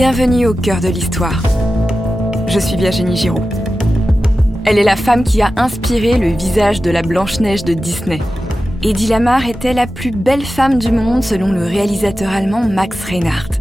Bienvenue au cœur de l'histoire. Je suis Virginie Giraud. Elle est la femme qui a inspiré le visage de la Blanche-Neige de Disney. Eddie Lamar était la plus belle femme du monde selon le réalisateur allemand Max Reinhardt.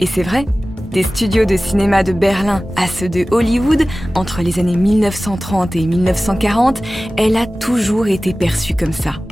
Et c'est vrai, des studios de cinéma de Berlin à ceux de Hollywood, entre les années 1930 et 1940, elle a toujours été perçue comme ça.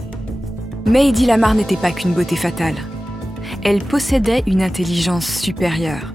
Mais Eddie Lamar n'était pas qu'une beauté fatale. Elle possédait une intelligence supérieure.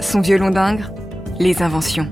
Son violon d'ingre, les inventions.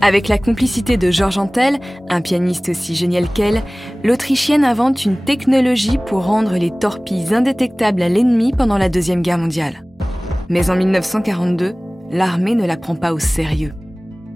Avec la complicité de Georges Antel, un pianiste aussi génial qu'elle, l'Autrichienne invente une technologie pour rendre les torpilles indétectables à l'ennemi pendant la Deuxième Guerre mondiale. Mais en 1942, l'armée ne la prend pas au sérieux.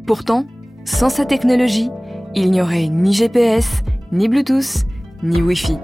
Pourtant, sans sa technologie, il n'y aurait ni GPS, ni Bluetooth, ni Wi-Fi.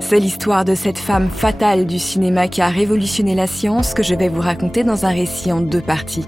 C'est l'histoire de cette femme fatale du cinéma qui a révolutionné la science que je vais vous raconter dans un récit en deux parties.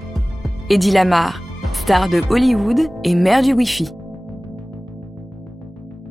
Eddie Lamar, star de Hollywood et mère du Wi-Fi.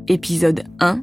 Épisode 1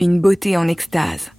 Une beauté en extase.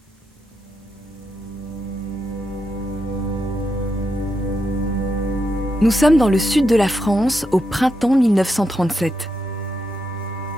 Nous sommes dans le sud de la France au printemps 1937.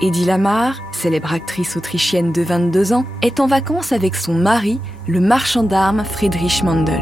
Eddie Lamar, célèbre actrice autrichienne de 22 ans, est en vacances avec son mari, le marchand d'armes Friedrich Mandel.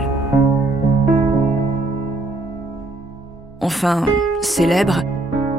Enfin, célèbre,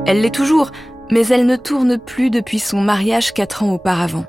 elle l'est toujours, mais elle ne tourne plus depuis son mariage quatre ans auparavant.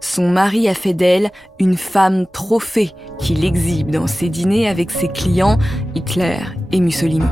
Son mari a fait d'elle une femme trophée qu'il exhibe dans ses dîners avec ses clients Hitler et Mussolini.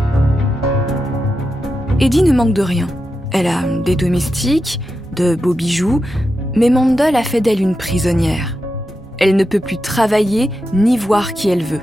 Eddie ne manque de rien. Elle a des domestiques, de beaux bijoux, mais Mandel a fait d'elle une prisonnière. Elle ne peut plus travailler ni voir qui elle veut.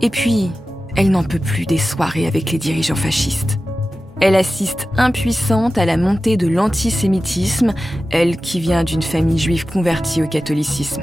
Et puis, elle n'en peut plus des soirées avec les dirigeants fascistes. Elle assiste impuissante à la montée de l'antisémitisme, elle qui vient d'une famille juive convertie au catholicisme.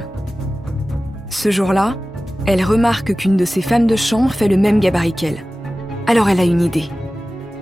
Ce jour-là, elle remarque qu'une de ses femmes de chambre fait le même gabarit qu'elle. Alors elle a une idée.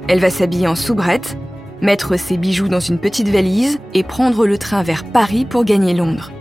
Elle va s'habiller en soubrette, mettre ses bijoux dans une petite valise et prendre le train vers Paris pour gagner Londres.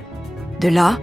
De là,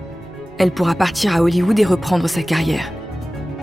elle pourra partir à Hollywood et reprendre sa carrière.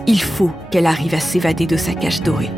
Il faut qu'elle arrive à s'évader de sa cage dorée.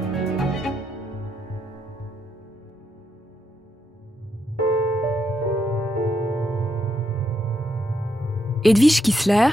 Edwige Kissler,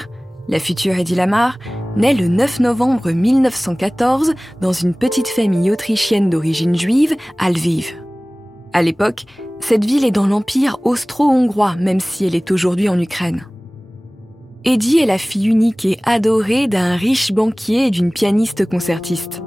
la future Eddie Lamar, naît le 9 novembre 1914 dans une petite famille autrichienne d'origine juive à Lviv. À l'époque, cette ville est dans l'empire austro-hongrois, même si elle est aujourd'hui en Ukraine. Eddie est la fille unique et adorée d'un riche banquier et d'une pianiste concertiste.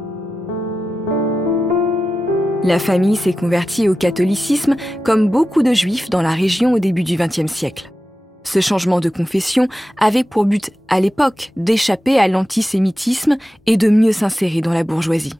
La famille s'est convertie au catholicisme comme beaucoup de juifs dans la région au début du XXe siècle. Ce changement de confession avait pour but, à l'époque, d'échapper à l'antisémitisme et de mieux s'insérer dans la bourgeoisie.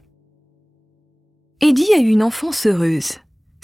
Eddie a eu une enfance heureuse.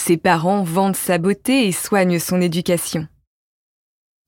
Ses parents vendent sa beauté et soignent son éducation.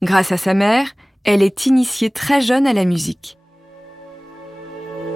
Grâce à sa mère, elle est initiée très jeune à la musique.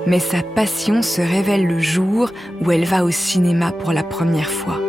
Mais sa passion se révèle le jour où elle va au cinéma pour la première fois.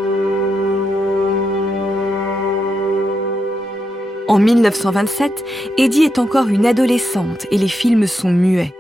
En 1927, Eddie est encore une adolescente et les films sont muets.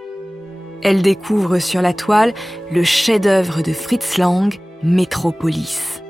Elle découvre sur la toile le chef-d'œuvre de Fritz Lang, Metropolis.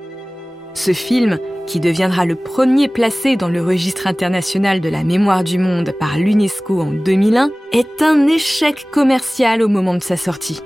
Ce film, qui deviendra le premier placé dans le registre international de la mémoire du monde par l'UNESCO en 2001, est un échec commercial au moment de sa sortie.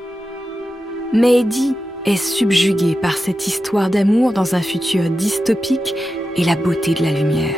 Mais Eddie est subjuguée par cette histoire d'amour dans un futur dystopique et la beauté de la lumière.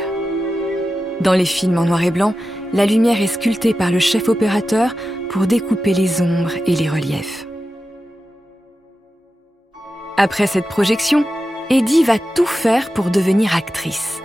Dans les films en noir et blanc, la lumière est sculptée par le chef opérateur pour découper les ombres et les reliefs. Après cette projection, Eddie va tout faire pour devenir actrice.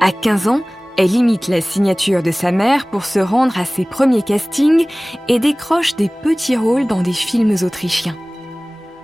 À 15 ans, elle imite la signature de sa mère pour se rendre à ses premiers castings et décroche des petits rôles dans des films autrichiens.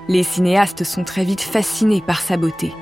Les cinéastes sont très vite fascinés par sa beauté.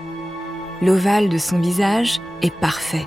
L'ovale de son visage est parfait.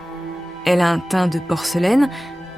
Elle a un teint de porcelaine,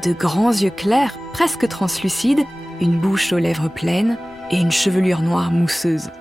de grands yeux clairs, presque translucides, une bouche aux lèvres pleines et une chevelure noire mousseuse.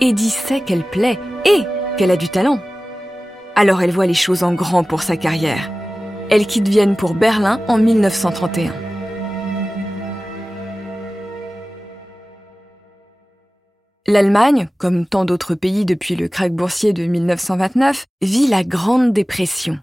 Eddie sait qu'elle plaît et qu'elle a du talent. Alors elle voit les choses en grand pour sa carrière. Elle quitte Vienne pour Berlin en 1931. L'Allemagne, comme tant d'autres pays depuis le krach boursier de 1929, vit la Grande Dépression.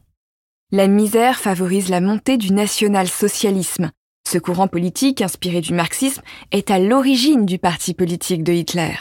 La misère favorise la montée du national-socialisme. Ce courant politique, inspiré du marxisme, est à l'origine du parti politique de Hitler.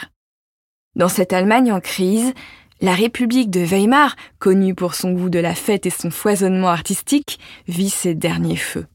Dans cette Allemagne en crise, la République de Weimar, connue pour son goût de la fête et son foisonnement artistique, vit ses derniers feux.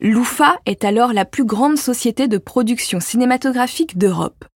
L'UFA est alors la plus grande société de production cinématographique d'Europe.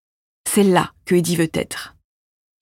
C'est là que Eddie veut être.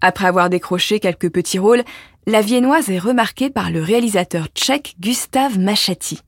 Après avoir décroché quelques petits rôles, la Viennoise est remarquée par le réalisateur tchèque Gustav Machati.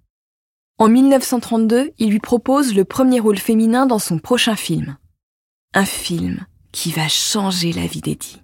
En 1932, il lui propose le premier rôle féminin dans son prochain film. Un film qui va changer la vie d'Eddie.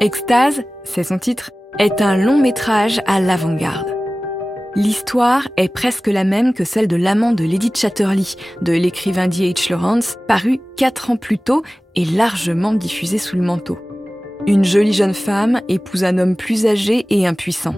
Extase, c'est son titre, est un long métrage à l'avant-garde. L'histoire est presque la même que celle de L'amant de Lady Chatterley de l'écrivain D.H. Lawrence, paru quatre ans plus tôt et largement diffusé sous le manteau. Une jolie jeune femme épouse un homme plus âgé et impuissant.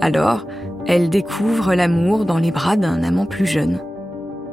Alors, elle découvre l'amour dans les bras d'un amant plus jeune.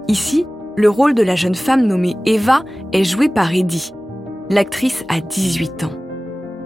Ici, le rôle de la jeune femme nommée Eva est joué par Eddie. L'actrice a 18 ans.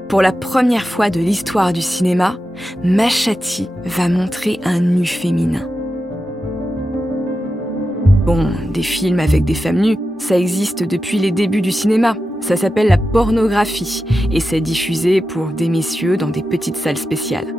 Pour la première fois de l'histoire du cinéma, Machati va montrer un nu féminin. Bon, des films avec des femmes nues, ça existe depuis les débuts du cinéma. Ça s'appelle la pornographie et c'est diffusé pour des messieurs dans des petites salles spéciales.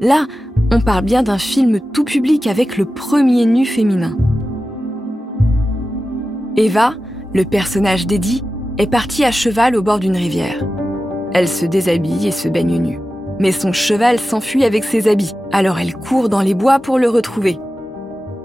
Là, on parle bien d'un film tout public avec le premier nu féminin. Eva, le personnage d'Eddie, est partie à cheval au bord d'une rivière. Elle se déshabille et se baigne nue. Mais son cheval s'enfuit avec ses habits, alors elle court dans les bois pour le retrouver.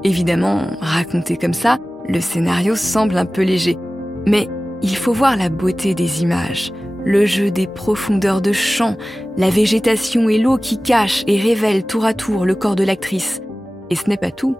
Évidemment, raconté comme ça, le scénario semble un peu léger. Mais il faut voir la beauté des images, le jeu des profondeurs de champ, la végétation et l'eau qui cachent et révèlent tour à tour le corps de l'actrice. Et ce n'est pas tout.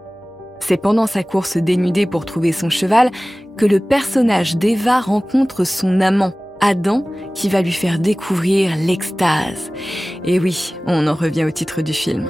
C'est pendant sa course dénudée pour trouver son cheval que le personnage d'Eva rencontre son amant, Adam qui va lui faire découvrir l'extase. Et oui, on en revient au titre du film.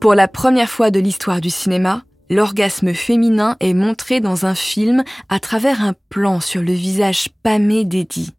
Pour la première fois de l'histoire du cinéma, l'orgasme féminin est montré dans un film à travers un plan sur le visage pâmé d'Eddie.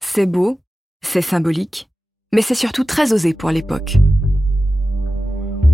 C'est beau, c'est symbolique, mais c'est surtout très osé pour l'époque.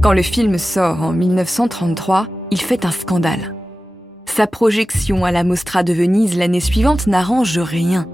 Quand le film sort en 1933, il fait un scandale. Sa projection à la Mostra de Venise l'année suivante n'arrange rien.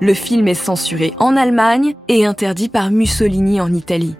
Le film est censuré en Allemagne et interdit par Mussolini en Italie.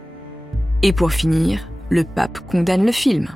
Et pour finir, le pape condamne le film.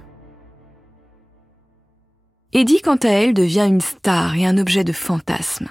Eddie, quant à elle, devient une star et un objet de fantasme.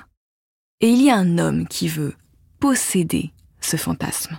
Et il y a un homme qui veut posséder ce fantasme.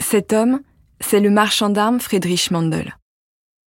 Cet homme, c'est le marchand d'armes Friedrich Mandel.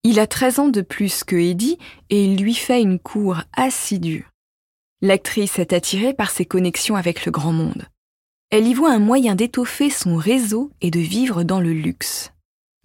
Il a 13 ans de plus que Eddie et il lui fait une cour assidue. L'actrice est attirée par ses connexions avec le grand monde. Elle y voit un moyen d'étoffer son réseau et de vivre dans le luxe.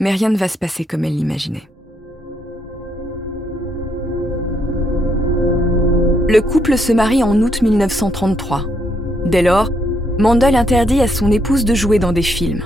Mais rien ne va se passer comme elle l'imaginait. Le couple se marie en août 1933. Dès lors, Mandel interdit à son épouse de jouer dans des films.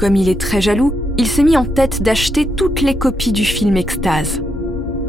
Comme il est très jaloux, il s'est mis en tête d'acheter toutes les copies du film Extase.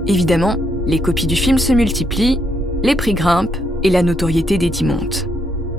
Évidemment, les copies du film se multiplient, les prix grimpent et la notoriété d'Eddie monte.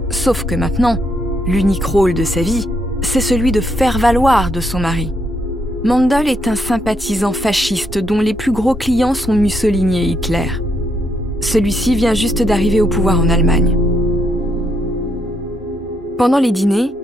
Sauf que maintenant, l'unique rôle de sa vie, c'est celui de faire valoir de son mari. Mandel est un sympathisant fasciste dont les plus gros clients sont Mussolini et Hitler. Celui-ci vient juste d'arriver au pouvoir en Allemagne. Pendant les dîners,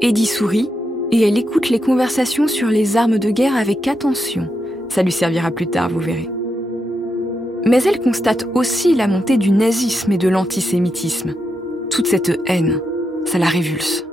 Eddie sourit et elle écoute les conversations sur les armes de guerre avec attention. Ça lui servira plus tard, vous verrez. Mais elle constate aussi la montée du nazisme et de l'antisémitisme. Toute cette haine, ça la révulse.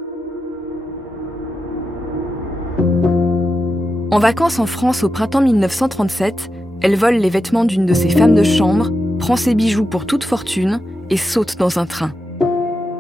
En vacances en France au printemps 1937, elle vole les vêtements d'une de ses femmes de chambre, prend ses bijoux pour toute fortune et saute dans un train.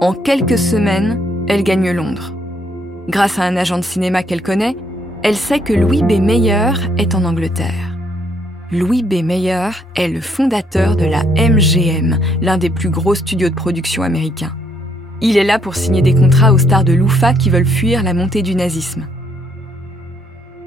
En quelques semaines, elle gagne Londres. Grâce à un agent de cinéma qu'elle connaît, elle sait que Louis B. Mayer est en Angleterre. Louis B. Mayer est le fondateur de la MGM, l'un des plus gros studios de production américains. Il est là pour signer des contrats aux stars de l'UFA qui veulent fuir la montée du nazisme.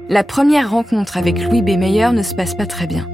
La première rencontre avec Louis B. Mayer ne se passe pas très bien.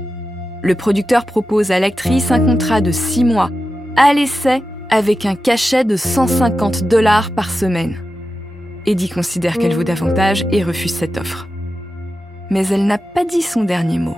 Le producteur propose à l'actrice un contrat de six mois, à l'essai, avec un cachet de 150 dollars par semaine. Eddie considère qu'elle vaut davantage et refuse cette offre. Mais elle n'a pas dit son dernier mot.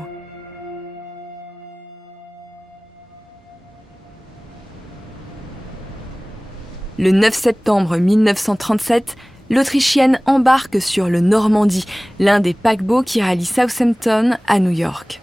Le 9 septembre 1937, l'Autrichienne embarque sur le Normandie, l'un des paquebots qui rallie Southampton à New York.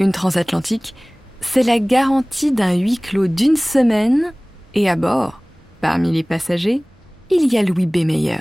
Une transatlantique, c'est la garantie d'un huis clos d'une semaine, et à bord, parmi les passagers, il y a Louis B. Meyer.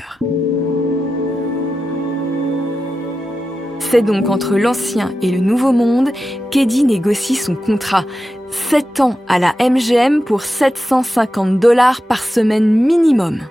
C'est donc entre l'ancien et le nouveau monde qu'Eddie négocie son contrat. 7 ans à la MGM pour 750 dollars par semaine minimum.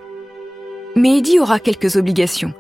Mais Eddie aura quelques obligations.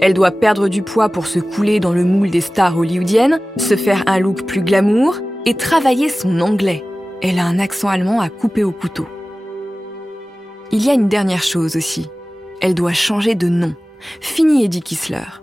Elle doit perdre du poids pour se couler dans le moule des stars hollywoodiennes, se faire un look plus glamour et travailler son anglais. Elle a un accent allemand à couper au couteau. Il y a une dernière chose aussi. Elle doit changer de nom. Fini Eddie Kissler.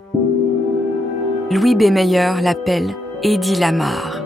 Louis B. Meyer l'appelle Eddie Lamar.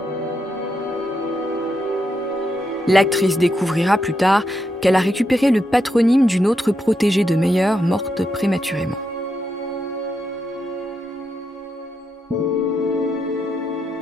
L'actrice découvrira plus tard qu'elle a récupéré le patronyme d'une autre protégée de Meyer morte prématurément.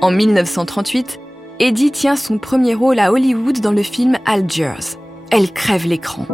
En 1938, Eddie tient son premier rôle à Hollywood dans le film Algiers. Elle crève l'écran.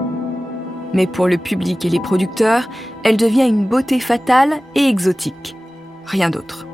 Mais pour le public et les producteurs, elle devient une beauté fatale et exotique. Rien d'autre.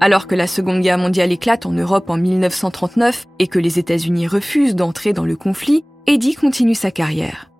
Alors que la Seconde Guerre mondiale éclate en Europe en 1939 et que les États-Unis refusent d'entrer dans le conflit, Eddie continue sa carrière.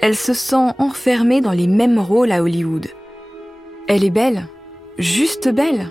Elle se sent enfermée dans les mêmes rôles à Hollywood. Elle est belle, juste belle,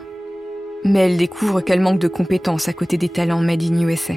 mais elle découvre qu'elle manque de compétences à côté des talents made in USA.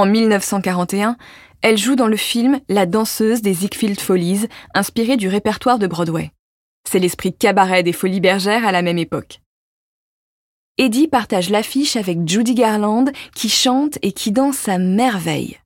En 1941, elle joue dans le film La danseuse des Ziegfeld Follies, inspiré du répertoire de Broadway. C'est l'esprit cabaret des Folies Bergères à la même époque. Eddie partage l'affiche avec Judy Garland qui chante et qui danse à merveille.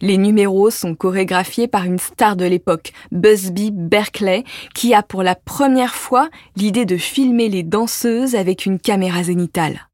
Les numéros sont chorégraphiés par une star de l'époque, Busby Berkeley, qui a pour la première fois l'idée de filmer les danseuses avec une caméra zénitale.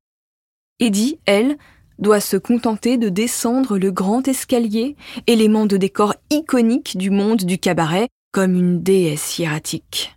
Eddie, elle, doit se contenter de descendre le grand escalier, élément de décor iconique du monde du cabaret, comme une déesse hiératique.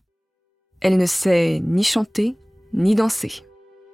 Elle ne sait ni chanter, ni danser.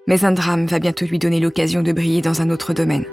Mais un drame va bientôt lui donner l'occasion de briller dans un autre domaine.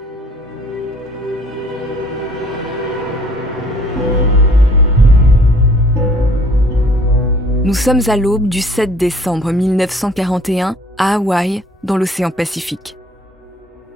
Nous sommes à l'aube du 7 décembre 1941 à Hawaï, dans l'océan Pacifique.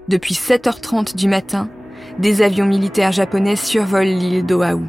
Depuis 7h30 du matin, des avions militaires japonais survolent l'île d'Oahu.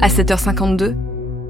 À 7h52,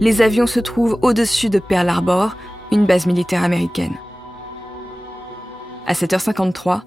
les avions se trouvent au-dessus de Pearl Harbor, une base militaire américaine. À 7h53,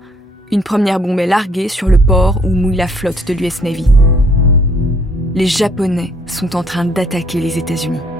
une première bombe est larguée sur le port où mouille la flotte de l'US Navy. Les Japonais sont en train d'attaquer les États-Unis.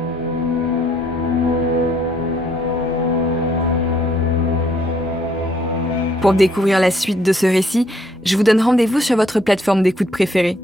Pour découvrir la suite de ce récit, je vous donne rendez-vous sur votre plateforme d'écoute préférée.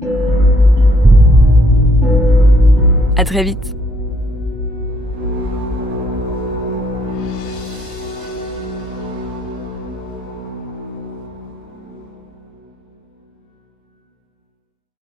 À très vite.